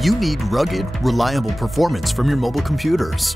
You need rugged, reliable performance from your mobile computers.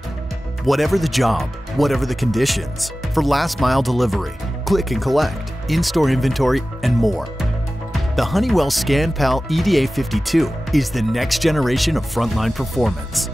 Whatever the job, whatever the conditions, for last mile delivery, click and collect, in-store inventory, and more. The Honeywell ScanPal EDA52 is the next generation of frontline performance.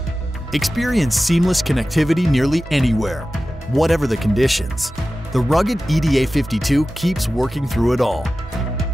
Experience seamless connectivity nearly anywhere, whatever the conditions. The rugged EDA52 keeps working through it all.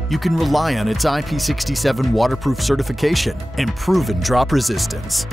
You can rely on its IP67 waterproof certification and proven drop resistance.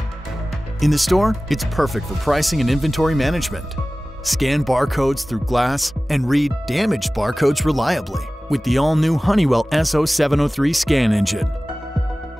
In the store, it's perfect for pricing and inventory management. Scan barcodes through glass and read damaged barcodes reliably with the all-new Honeywell SO703 scan engine.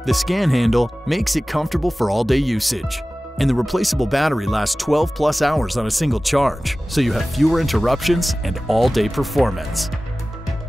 The scan handle makes it comfortable for all-day usage, and the replaceable battery lasts 12 plus hours on a single charge, so you have fewer interruptions and all-day performance.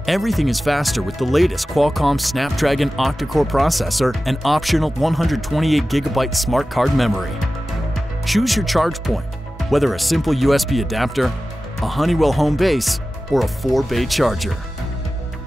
Everything is faster with the latest Qualcomm Snapdragon octa-core processor and optional 128GB smart card memory. Choose your charge point, whether a simple USB adapter, a Honeywell home base, or a 4-bay charger.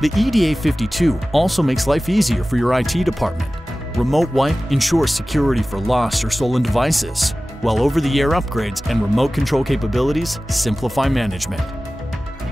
The EDA52 also makes life easier for your IT department. Remote Wipe ensures security for lost or stolen devices, while over-the-air upgrades and remote control capabilities simplify management.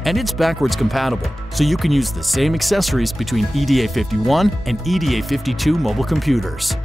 And it's backwards compatible, so you can use the same accessories between EDA51 and EDA52 mobile computers.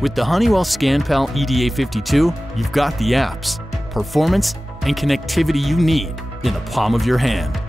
With the Honeywell ScanPal EDA52, you've got the apps, performance, and connectivity you need in the palm of your hand.